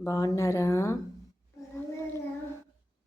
బాగున్నారా?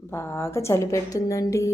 బాగా చలి పెడుతుందండి.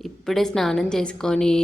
ఇప్పుడే స్నానం చేసుకొని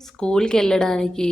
స్కూల్కి వెళ్ళడానికి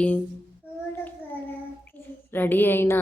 రెడీ అయినా.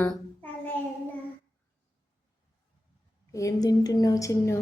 ఏం తింటున్నావు చిన్ను?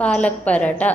పాలక్ పరాటా.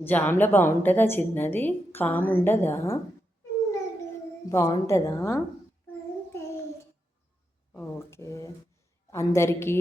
జామ్లో బాగుంటుందా చిన్నది? కాము ఉండదా? బాగుంటుందా? ఓకే. అందరికీ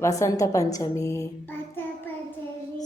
వసంత పంచమి.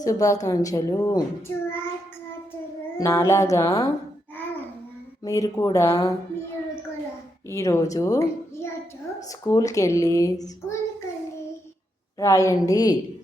శుభాకాంక్షలు. నాలాగా మీరు కూడా ఈరోజు స్కూల్కి వెళ్ళి రాయండి.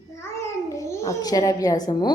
అక్షరాభ్యాసము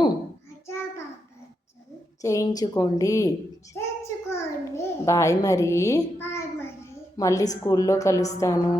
చేయించుకోండి. బాయ్ మరి. మళ్ళీ స్కూల్లో కలుస్తాను.